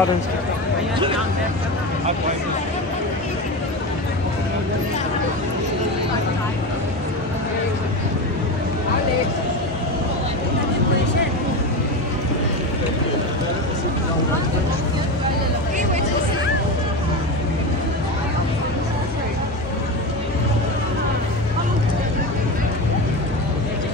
Gardens.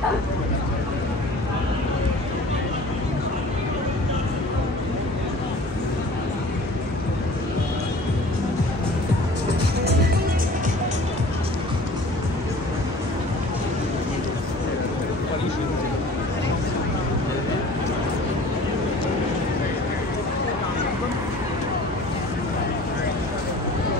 ました。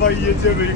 travailler, YouTube.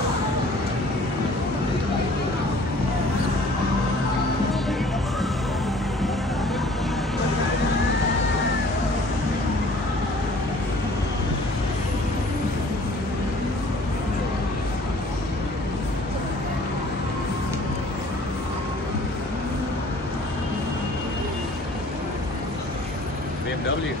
давли.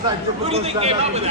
Who do you think came up with that?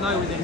know within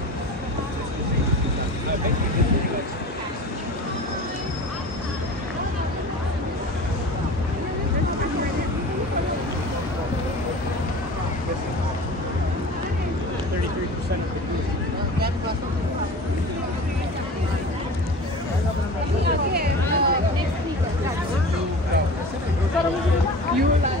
You.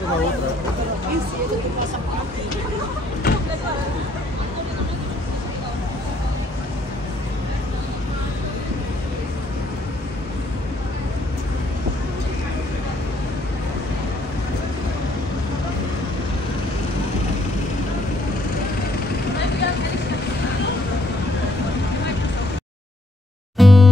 Gracias,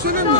随便点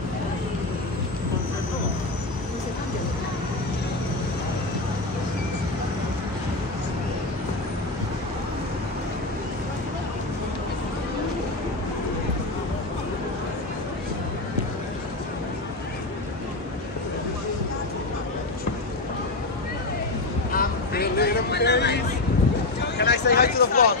the vlog?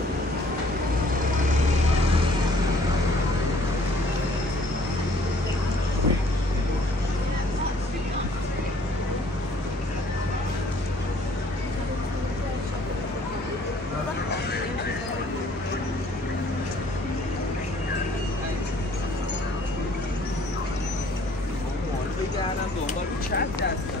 بگردم دنبال چت دستم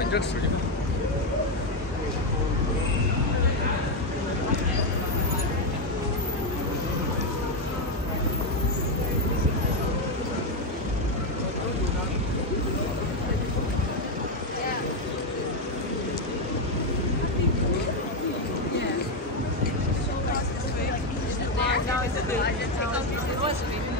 اینجا سوری